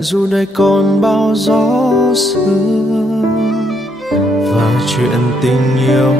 dù đời còn bao gió sương và chuyện tình yêu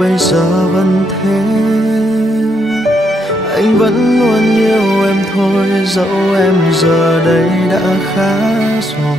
bây giờ vẫn thế. Anh vẫn luôn yêu em thôi, dẫu em giờ đây đã khá rồi.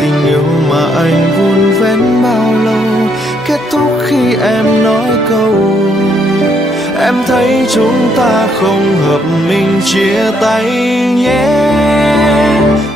Tình yêu mà anh vun vén bao lâu, kết thúc khi em nói câu em thấy chúng ta không hợp, mình chia tay nhé.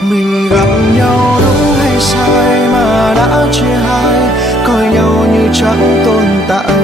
Mình gặp nhau đúng hay sai mà đã chia hai, coi nhau như chẳng tồn tại.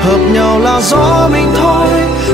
Hợp nhau là do mình thôi,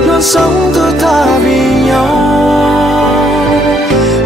luôn sống thứ tha vì nhau.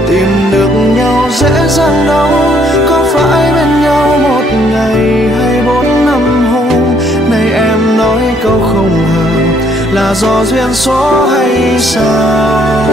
Tìm được nhau dễ dàng đâu là do duyên số hay sao?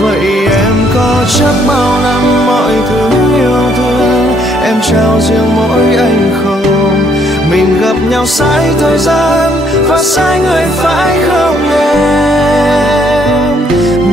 Vậy em có chấp bao năm mọi thứ yêu thương em trao riêng mỗi anh không? Mình gặp nhau sai thời gian và sai người phải không em?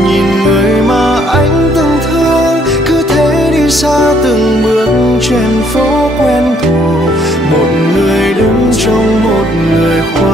Nhìn người mà anh từng thương, cứ thế đi xa từng bước trên phố quen thuộc. Một người đứng trong một người khoa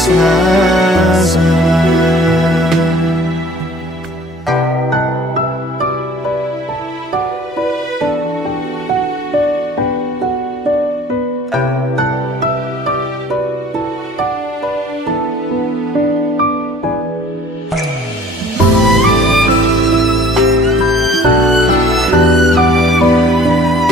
xa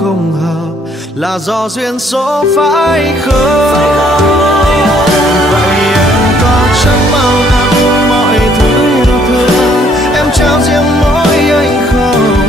không hợp là do duyên số phải không vậy em có chắc bao năm, mọi thứ yêu thương. Em trao riêng mỗi anh không.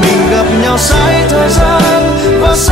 Mình gặp nhau sai thời gian và sai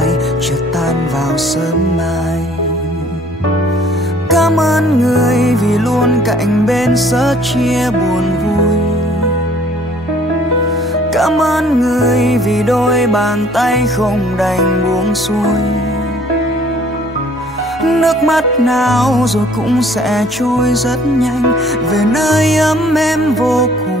nước mắt nào rồi cũng sẽ trôi rất nhanh. Về nơi ấm em vô cùng,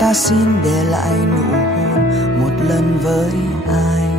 ta xin để lại nụ hôn một lần với ai.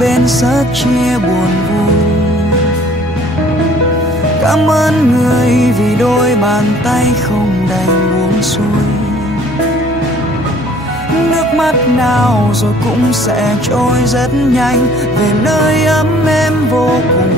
bên sớt chia buồn vui. Cảm ơn người vì đôi bàn tay không đành buông xuôi. Nước mắt nào rồi cũng sẽ trôi rất nhanh, về nơi ấm em vô cùng.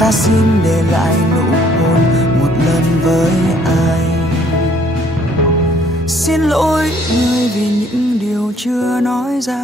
Ta xin để lại nụ hôn một lần với ai. Xin lỗi người vì những điều chưa nói ra.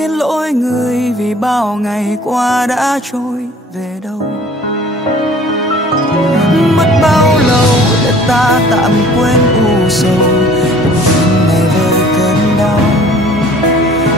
xin lỗi người vì bao ngày qua đã trôi về đâu. Mất bao lâu để ta tạm quên u sầu? Này với cơn đau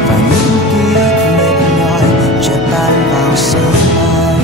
và những ký ức mệt nhòi chợt vào sớm mai.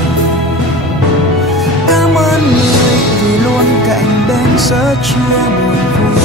Cảm ơn người vì luôn cạnh bên giữa chia buồn vui.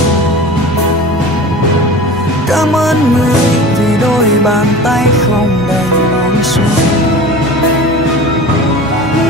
Cảm ơn người vì đôi bàn tay không đành buông xuống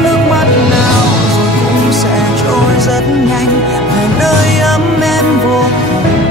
nước mắt nào rồi cũng sẽ trôi rất nhanh về nơi ấm em vô cùng.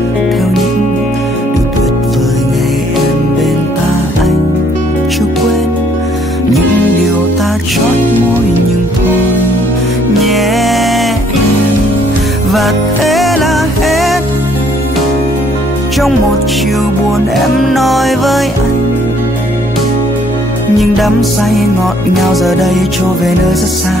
Đắm say ngọt ngào giờ đây trôi về nơi rất xa.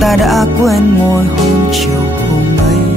Ta đã quên môi hôn chiều hôm ấy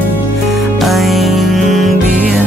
anh biết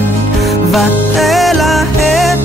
và thế là hết.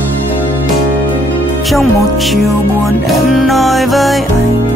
Trong một chiều buồn em nói với anh,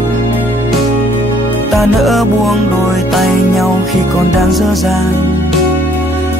ta nỡ buông đôi tay nhau khi còn đang dơ dàng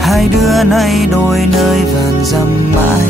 hai đứa nay đôi nơi vàn dằm mãi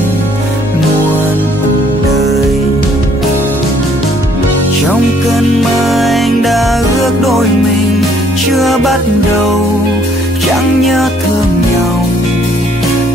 muôn đời. Trong cơn mơ anh đã ước đôi mình chưa bắt đầu, chẳng nhớ thương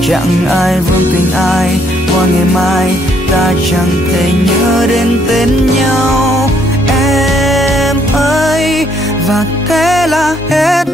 chẳng ai vương tình ai, qua ngày mai ta chẳng thể nhớ đến tên nhau. Em ơi, và thế là hết.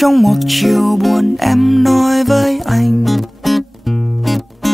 Trong một chiều buồn em nói với anh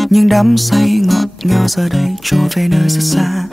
nhưng đắm say ngọt ngào giờ đây trôi về nơi rất xa.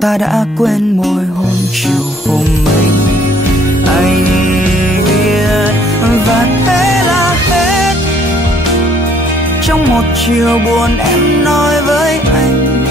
Ta đã quên môi hôn chiều hôm ấy. Trong một chiều buồn em nói với anh.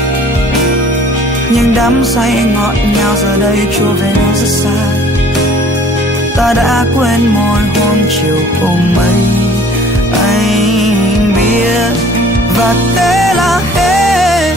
Nhưng đám say ngọt ngào giờ đây trôi về nơi rất xa. Ta đã quên môi hôn chiều hôm ấy. Anh biết và thế là hết.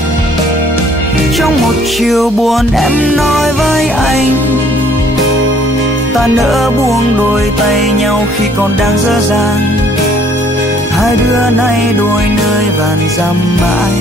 Trong một chiều buồn em nói với anh. Ta nỡ buông đôi tay nhau khi còn đang dở dàng hai đứa nay đôi nơi vàn dặm mãi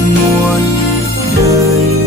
muôn đời.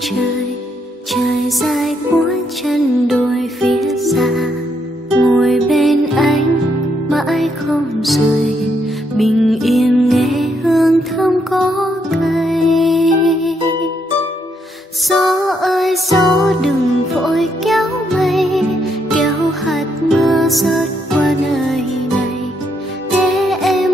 trời trải dài cuối chân đôi phía xa. Ngồi bên anh mãi không rời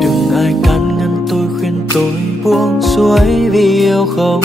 đừng ai can ngăn tôi khuyên tôi buông xuôi vì yêu không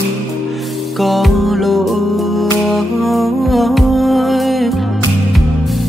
có lỗi.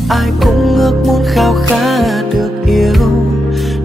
Ai cũng ước muốn khao khát được yêu,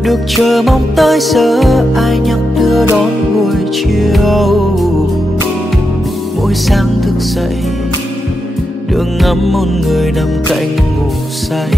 được chờ mong tới giờ. Ai nhắc đưa đón buổi chiều, mỗi sáng thức dậy đường ngắm một người nằm cạnh ngủ say.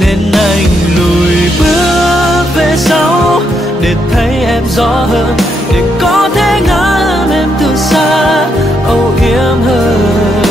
Nên anh lùi bước về sau để thấy em rõ hơn, để có thể ngắm em từ xa. Âu yếm hơn,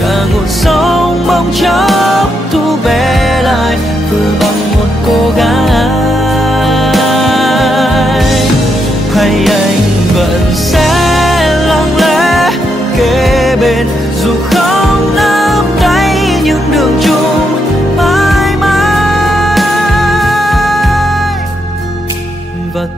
cả một sóng bóng chóc thu bé lại. Vừa bằng một cô gái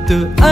và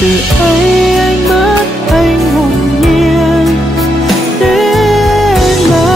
từ ấy anh mất anh hồn nhiên đến lại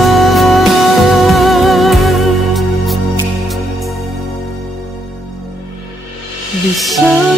vì sao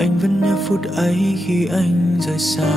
anh vẫn nhớ phút ấy khi anh rời xa.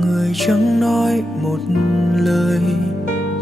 Người chẳng nói một lời,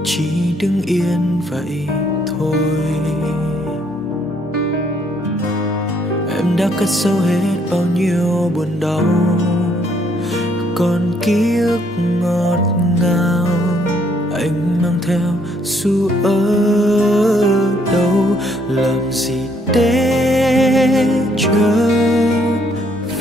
chỉ đứng yên vậy thôi. Em đã cất sâu hết bao nhiêu buồn đau, còn ký ức ngọt ngào. Anh mang theo dù ở đâu làm gì để trở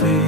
về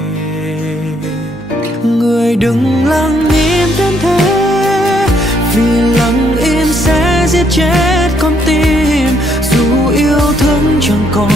người đừng lặng im đến thế, vì lặng im sẽ giết chết con tim. Dù yêu thương chẳng còn,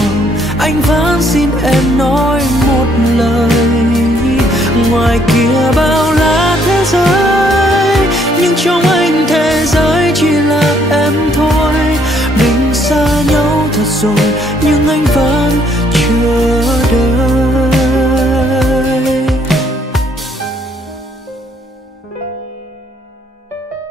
anh vẫn xin em nói một lời. Ngoài kia bao la thế giới, nhưng trong anh thế giới chỉ là em thôi. Mình xa nhau thật rồi.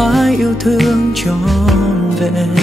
Phải yêu thương trọn vẹn.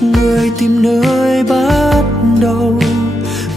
Người tìm nơi bắt đầu,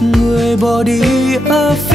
người bỏ đi ở phía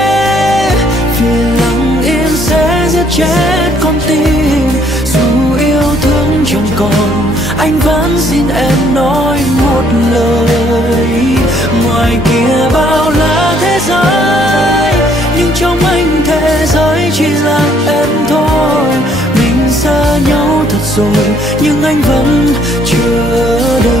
anh vẫn chờ đợi.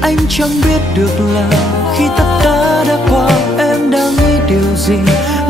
Anh chẳng biết được là khi tất cả đã qua, em đang nghĩ điều gì?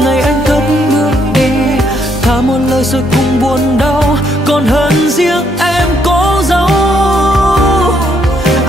Ngày anh cất bước đi, thả một lời rồi cùng buồn đau. Còn hơn riêng em cố giấu.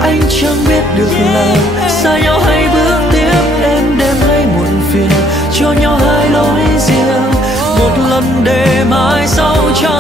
Anh chẳng biết được là xa nhau hay bước tiếp, em đêm hay muộn phiền cho nhau hai lối riêng. Một lần để mai sau cho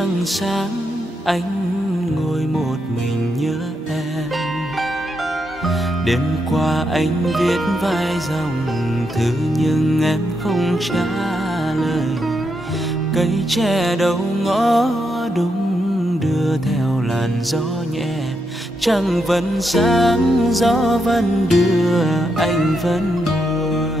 trăng vẫn sáng, gió vẫn đưa, anh vẫn buồn.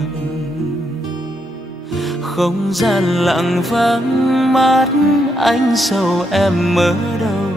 Không gian lặng vắng mát anh sầu em mơ đâu.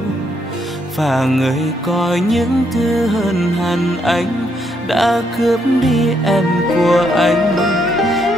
Và người coi những thứ hơn hẳn anh, đã cướp đi em của anh.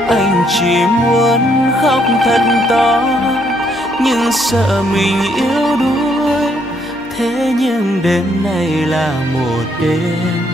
Anh chỉ muốn khóc thật to, nhưng sợ mình yếu đuối nhưng đêm nay là một đêm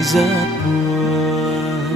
rất buồn.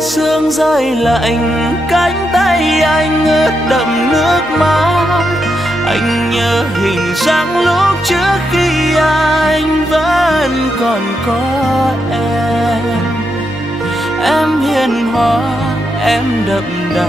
Sương rơi lạnh, cánh tay anh ướt đậm nước mắt. Anh nhớ hình dáng lúc trước khi anh vẫn còn có em. Em hiền hòa em đậm đà,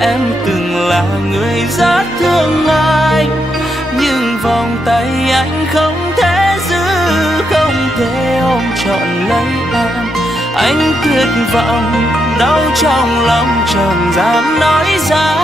em từng là người rất thương anh nhưng vòng tay anh không thể giữ, không thể ôm trọn lấy em. Anh tuyệt vọng, đau trong lòng chẳng dám nói ra,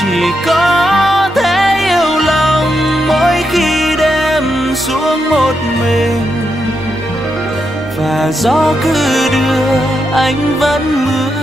chỉ có thể yêu lòng mỗi khi đêm xuống một mình. Và gió cứ đưa, anh vẫn mưa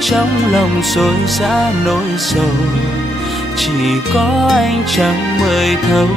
trong lòng rồi ra nỗi sầu. Chỉ có anh chẳng mới thấu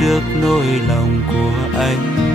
được nỗi lòng của anh.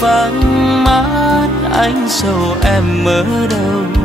Vắng mắt anh sầu em ở đâu.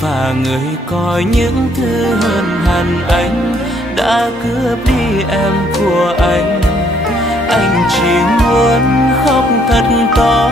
Và người coi những thứ hơn hẳn anh đã cướp đi em của anh. Anh chỉ muốn khóc thật to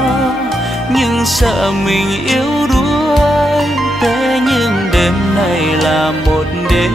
nhưng sợ mình yếu đuối. Thế nhưng đêm này là một đêm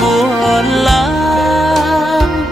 buồn lắm.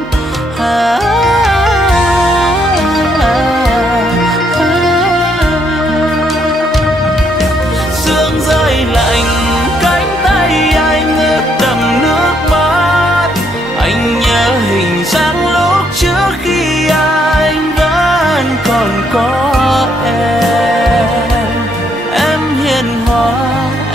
À,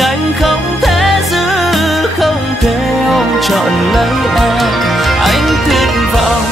anh không thể giữ, không thể ôm chọn lấy em. Anh tuyệt vọng,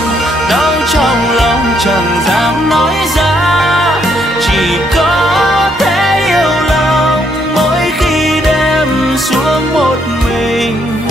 đau trong lòng, chẳng dám nói ra. Chỉ có thể yêu lòng, mỗi khi đêm xuống một mình.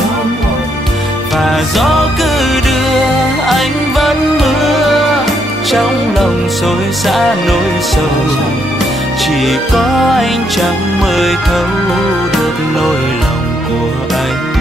Và gió cứ đưa, anh vẫn mưa. Trong lòng xối xả nỗi sầu, chỉ có anh chẳng mới thấu được nỗi lòng của anh.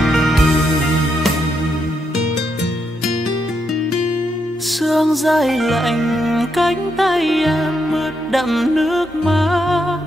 Sương dài lạnh cánh tay em ướt đậm nước mắt.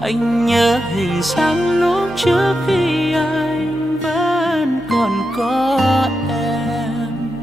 Anh nhớ hình dáng lúc trước khi anh vẫn còn có em.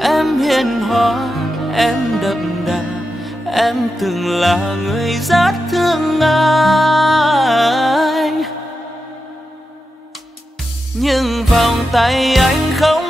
Em hiền hòa, em đậm đà em từng là người rất thương anh. Nhưng vòng tay anh không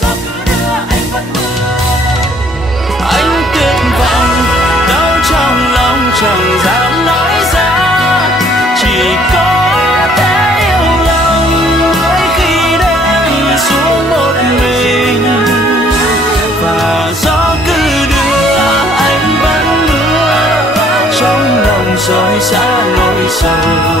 sâu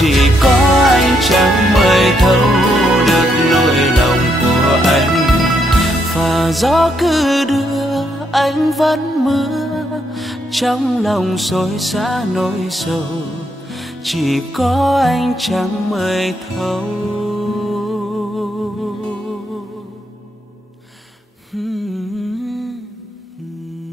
chỉ có anh chẳng mới thấu được nỗi lòng của anh. Và gió cứ đưa, anh vẫn mưa trong lòng xối xả nỗi sầu, chỉ có anh chẳng mới thấu.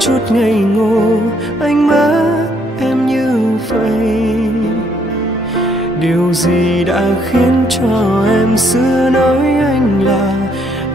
Chút ngây ngô anh mất em như vậy điều gì đã khiến cho em xưa nói anh là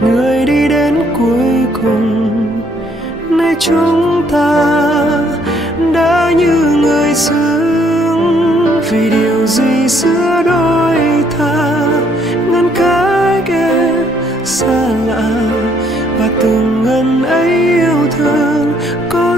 người đi đến cuối cùng? Nay chúng ta đã như người xưa vì điều gì xưa đó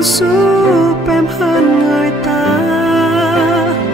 giúp em hơn người ta.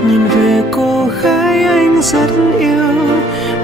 Nhìn về cô gái anh rất yêu,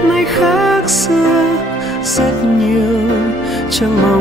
nay khác xưa, rất nhiều. Chẳng mong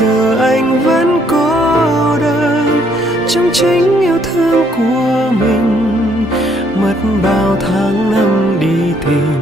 giờ anh vẫn cô đơn trong chính yêu thương của mình. Mất bao tháng năm đi tìm,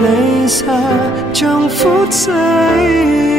lấy xa trong phút giây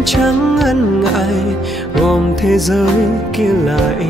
em chẳng ngần ngại gom thế giới kia lại.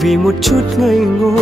Vì một chút ngây ngô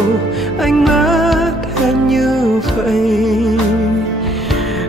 anh mất em như vậy.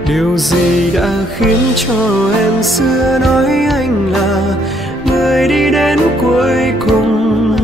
Điều gì đã khiến cho em xưa nói anh là người đi đến cuối cùng?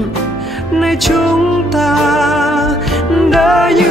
Nay chúng ta đã như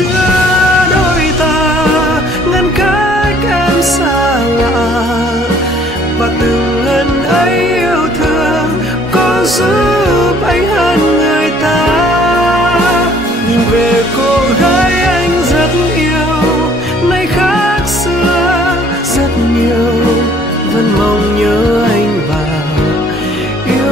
gì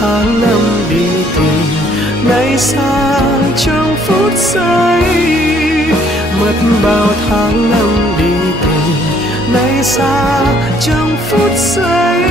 tháng năm đi tìm nay xa trong phút giây. Mất bao tháng năm đi tìm nay xa trong phút giây.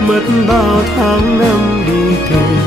Mất bao tháng năm đi tìm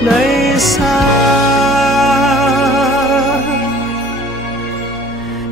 nay xa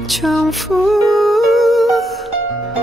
trong phút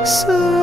giây.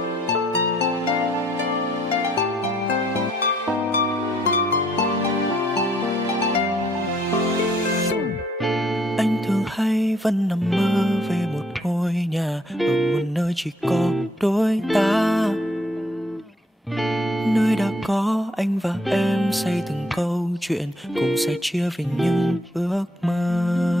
Chia về những ước mơ.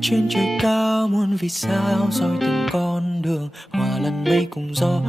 Trên trời cao muôn vì sao soi từng con đường, hòa lẫn mây cùng gió.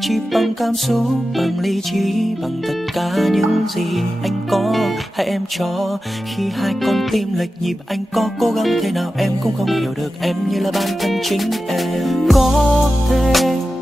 Chỉ bằng cảm xúc, bằng lý trí, bằng tất cả những gì anh có hay em cho. Khi hai con tim lệch nhịp, anh có cố gắng thế nào em cũng không hiểu được. Em như là bản thân chính em. Có thể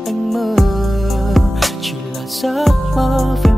anh mơ, chỉ là giấc mơ về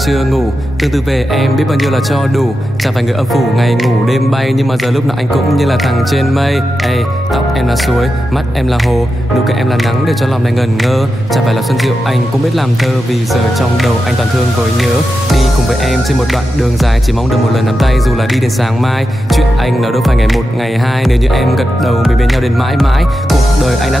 chưa ngủ. Tương tư về em biết bao nhiêu là cho đủ. Chẳng phải người âm phủ ngày ngủ đêm bay Nhưng mà giờ lúc nào anh cũng như là thằng trên mây. Ê, tóc em là suối, mắt em là hồ. Nụ cười em là nắng để cho lòng này ngẩn ngơ. Chẳng phải là xuân diệu anh cũng biết làm thơ Vì giờ trong đầu anh toàn thương với nhớ. Đi cùng với em trên một đoạn đường dài Chỉ mong được một lần nắm tay dù là đi đến sáng mai. Chuyện anh nó đâu phải ngày một ngày hai. Nếu như em gật đầu mình bên nhau đến mãi mãi. Cuộc đời anh đã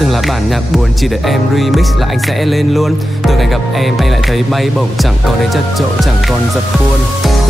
từng là bản nhạc buồn, Chỉ để em remix là anh sẽ lên luôn. Từ ngày gặp em, anh lại thấy bay bổng, Chẳng còn đến chật trội chẳng còn giật khuôn.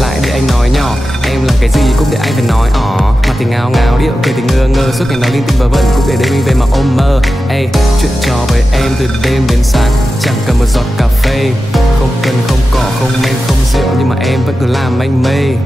Lại để anh nói nhỏ, Em là cái gì cũng để anh phải nói ỏ Mặt thì ngáo ngáo, điệu kể thì ngơ ngơ, Suốt ngày nói linh tinh và vẩn cũng để đây mình về mà ôm mơ. Ê, chuyện trò với em từ đêm đến sáng, Chẳng cần một giọt cà phê. Không cần, không cỏ, không men, không rượu, Nhưng mà em vẫn cứ làm anh mê.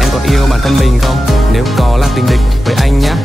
Em có yêu bản thân mình không? Nếu có là tình địch với anh nhá.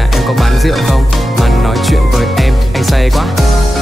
Nhà em có bán rượu không? Mà nói chuyện với em anh say quá.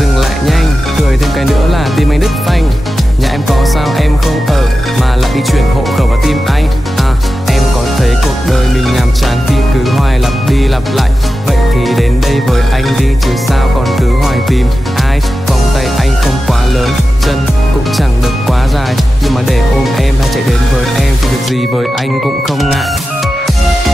Dừng lại nhanh, cười thêm cái nữa là tim anh đứt phanh. Nhà em có sao em không ở Mà lại đi chuyển hộ khẩu vào tim anh. À em có thấy cuộc đời mình nhàm chán Khi cứ hoài lặp đi lặp lại. Vậy thì đến đây với anh đi Chứ sao còn cứ hoài tìm ai? Vòng tay anh không quá lớn Chân cũng chẳng được quá dài. Nhưng mà để ôm em hay chạy đến với em Thì việc gì với anh cũng không ngại.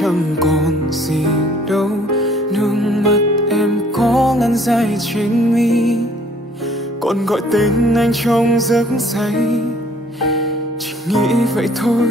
Chẳng còn gì đâu. Nương mặt em có ngăn dài trên mi. Còn gọi tên anh trong giấc say. Chỉ nghĩ vậy thôi,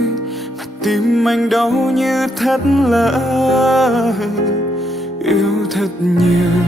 mà tim anh đau như thất lỡ. Yêu thật nhiều,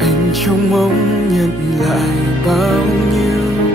anh trông mong nhận lại bao nhiêu.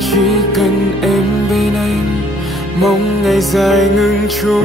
Chỉ cần em mong ngày dài ngừng trôi.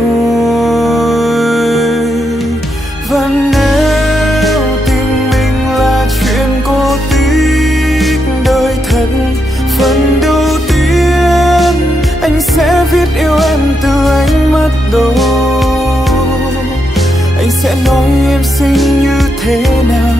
Và nếu tình mình là chuyện cô tích đời thật, phần đầu tiên anh sẽ viết yêu em từ ánh mắt đầu. Anh sẽ nói em xinh như thế nào,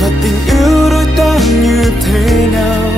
và tình yêu đôi ta như thế nào,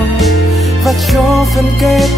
và cho phần kết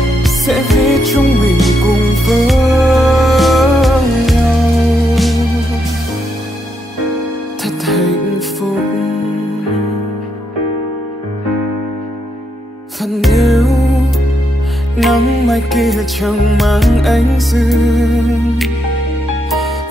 kia chẳng mang ánh dương.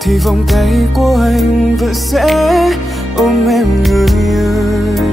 Thì vòng tay của anh vẫn sẽ ôm em người ơi.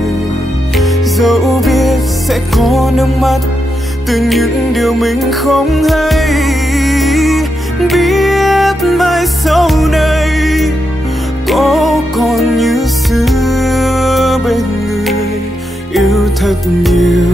Dẫu biết sẽ có nước mắt từ những điều mình không hay, biết mai sau này có còn như xưa bên người. Yêu thật nhiều,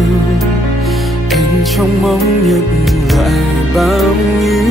anh trong mong nhận lại bao nhiêu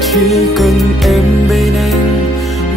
chỉ cần em bên anh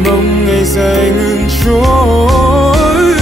mong ngày dài ngừng trôi.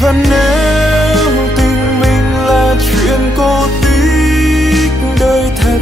Và nếu tình mình là chuyện cô tích đời thật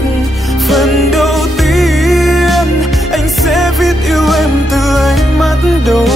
phần đầu tiên, anh sẽ viết yêu em từ ánh mắt đầu.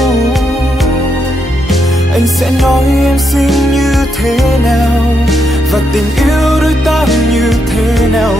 Anh sẽ nói em xinh như thế nào, và tình yêu đôi ta như thế nào.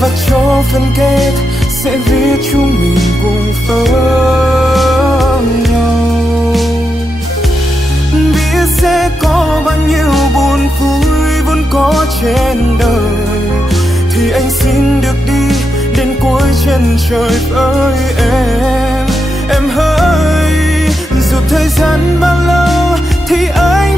Và cho phần kết sẽ viết chúng mình cùng phương nhau. Biết sẽ có bao nhiêu buồn vui vốn có trên đời. Thì anh xin được đi đến cuối chân trời với em.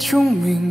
Sẽ viết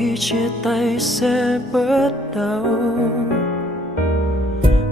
khi chia tay sẽ bớt đau.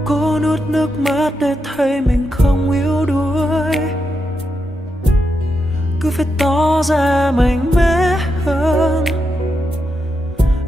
Cố nuốt nước mắt để thấy mình không yếu đuối. Cứ phải tỏ ra mạnh mẽ hơn.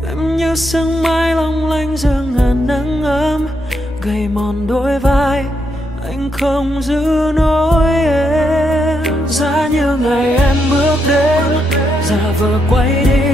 Em như sương mai long lanh giữa ngàn nắng ấm, gầy mòn đôi vai, anh không giữ nỗi em. Giá như ngày em bước đến, giả vờ quay đi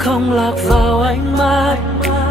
không lạc vào ánh mắt,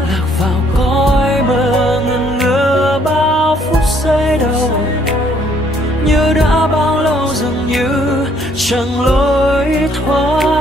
lạc vào cõi mơ ngần ngơ bao phút giây đầu. Như đã bao lâu dường như chẳng lối thoát.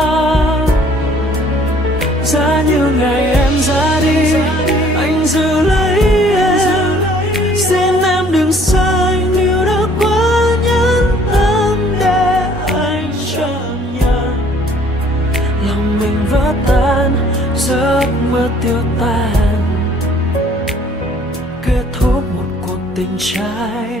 trái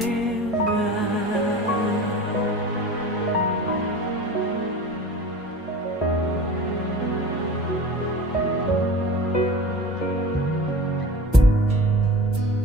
ngang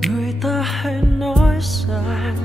người ta hay nói rằng,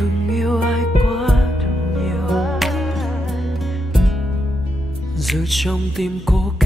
đừng yêu ai quá đừng nhiều giữ trong tim cô.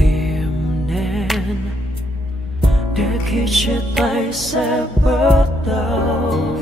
Tay sẽ bớt đau.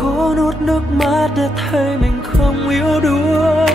Cố nuốt nước mắt để thấy mình không yếu đuối.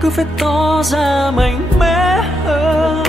Cứ phải to ra mạnh mẽ hơn.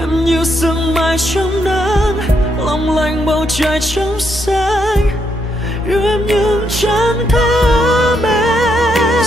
Em như sương mai trong nắng long lanh bầu trời trong xanh. Yêu em nhưng chẳng thơ mẹ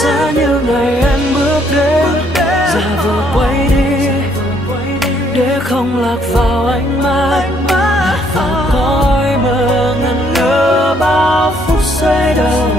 giá như ngày em bước đến. Không lạc vào ánh mắt. Vào cõi mơ ngần ngơ bao phút say đầu?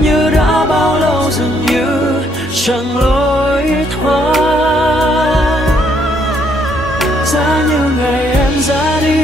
Như đã bao lâu dường như chẳng lối thoát? Giá như ngày em ra đi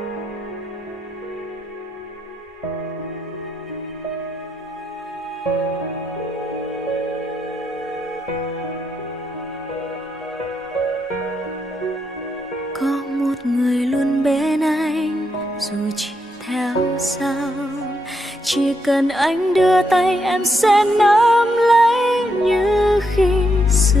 đưa tay em sẽ nắm lấy như khi xưa.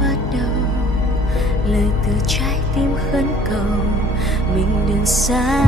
Bắt đầu, lời từ trái tim khấn cầu, mình đừng xa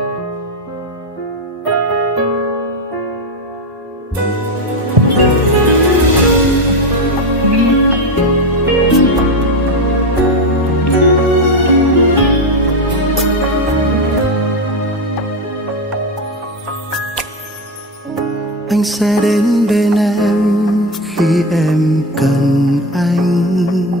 anh sẽ đến bên em khi em cần anh.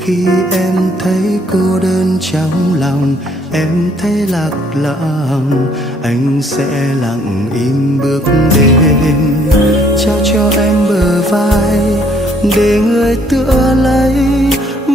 Khi em thấy cô đơn trong lòng, em thấy lạc lõng, anh sẽ lặng im bước đến trao cho em bờ vai để người tựa lấy.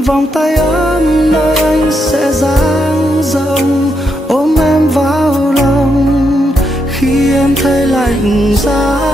Vòng tay ấm nơi anh sẽ dang rộng ôm em vào lòng. Khi em thấy lạnh giá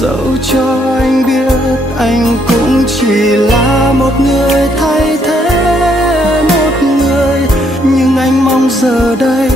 dẫu cho anh biết anh cũng chỉ là một người thay thế một người. Nhưng anh mong giờ đây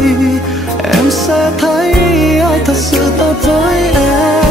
em sẽ thấy ai thật sự tốt với em.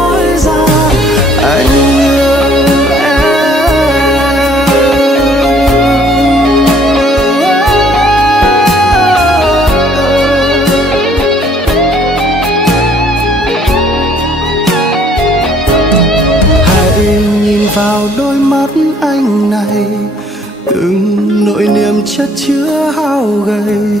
người.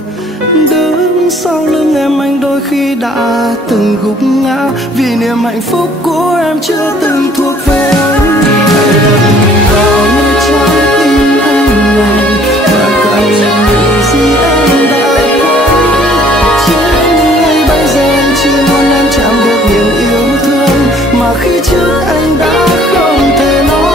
Đứng sau lưng em anh đôi khi đã từng gục ngã vì niềm hạnh phúc của em chưa từng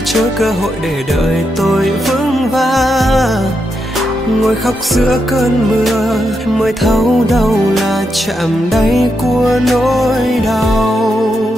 từ chối cơ hội để đời tôi vững vàng ngồi khóc giữa cơn mưa, mới thấu đâu là chạm đáy của nỗi đau.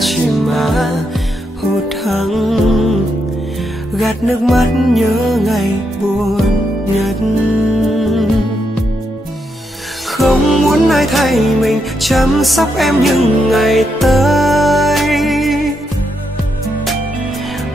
chim má hụt hẫng. Gạt nước mắt nhớ ngày buồn nhất. Không muốn ai thay mình, chăm sóc em những ngày tới.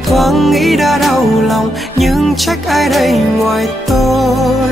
Thoáng nghĩ đã đau lòng, nhưng trách ai đây ngoài tôi?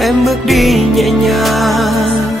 Em bước đi nhẹ nhàng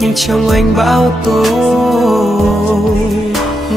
nhưng trong anh bão tố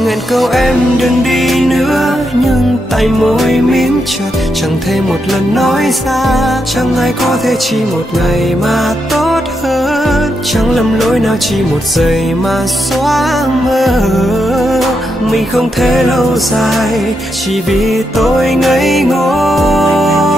ngàn câu em đừng đi nữa. Nhưng tay môi mím chặt, chẳng thể một lần nói ra. Chẳng ai có thể chỉ một ngày mà tốt hơn. Chẳng lầm lỗi nào chỉ một giây mà xóa mơ. Mình không thể lâu dài, chỉ vì tôi ngây ngô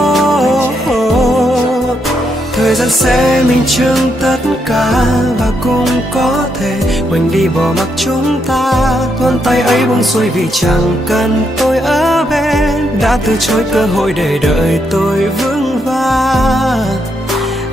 thời gian sẽ minh chứng tất cả và cũng có thể mình đi bỏ mặc chúng ta. Ngón tay ấy buông xuôi vì chẳng cần tôi ở bên. Đã từ chối cơ hội để đợi tôi vững vàng.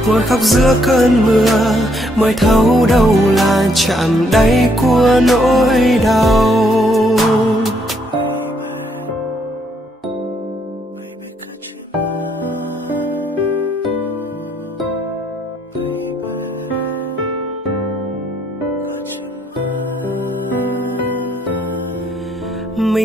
Ngồi khóc giữa cơn mưa, mới thấu đâu là chạm đáy của nỗi đau.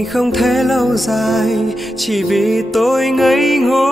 Không thể lâu dài, chỉ vì tôi ngây ngô.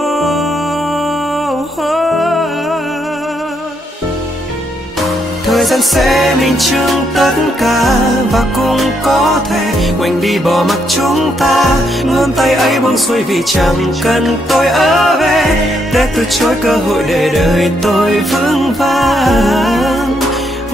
Thời gian sẽ minh chứng tất cả và cũng có thể quanh đi bỏ mặc chúng ta. Ngón tay ấy buông xuôi vì chẳng cần tôi ở về. Để từ chối cơ hội để đời tôi vững vàng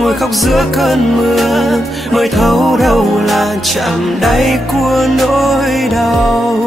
ngồi khóc giữa cơn mưa, mới thấu đâu là chạm đáy của nỗi đau.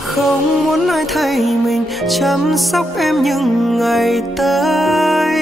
Không muốn ai thay mình, chăm sóc em những ngày tới.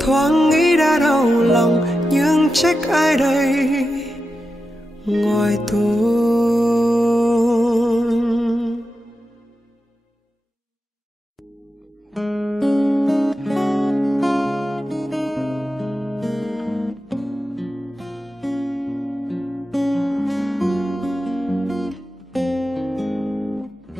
Thoáng nghĩ đã đau lòng, nhưng trách ai đây? Ngoài tôi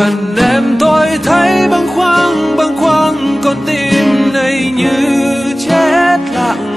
gần em tôi thấy bâng khuâng bâng khuâng con tim này như chết lặng.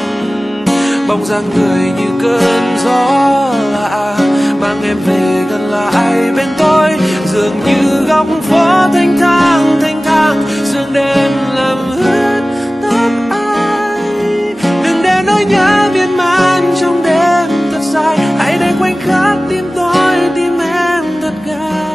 Bóng dáng người như cơn gió lạ, mang em về gần lại bên tôi. Dường như góc phố thanh thang thanh thang, sương đêm làm ướt tóc ai. Đừng để nỗi nhớ miên man trong đêm thật dài, hãy để khoảnh khắc tim tôi, tim em thật gần.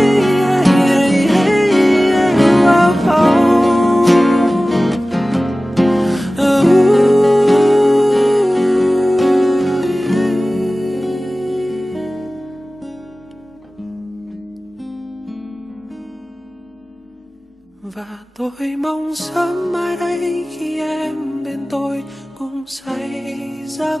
Tôi mong sớm mai đây khi em bên tôi cùng say giấc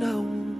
đồng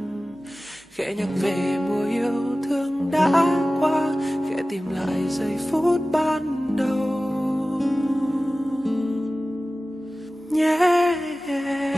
khẽ nhắc về mùa yêu thương đã qua, khẽ tìm lại giây phút ban đầu nhé yeah.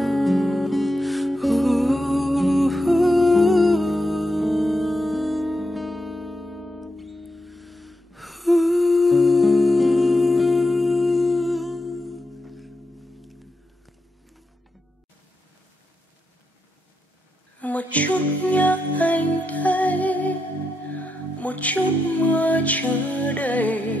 Chút mưa chưa đầy.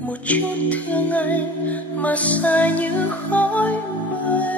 Một chút thương anh mà xa như khói mây.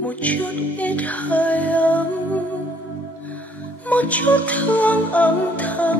Một chút ít hơi ấm, một chút thương âm thầm.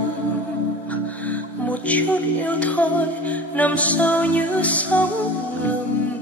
Một chút yêu thôi nằm sâu như sóng ngầm.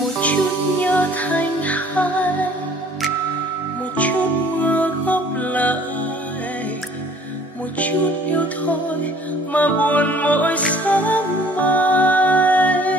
Một chút nhớ thành hai chút mưa góp lại. Một chút yêu thôi mà buồn mỗi sáng mai.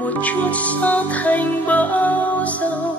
Một chút gió thành bão giông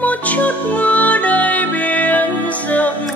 một chút mưa đầy biển rộng.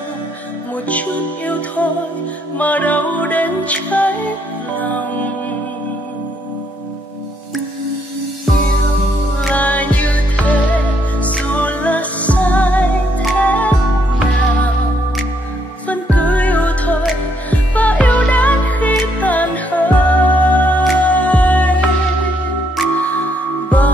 Một chút yêu thôi mà đau đến cháy lòng.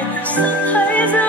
life. Sometimes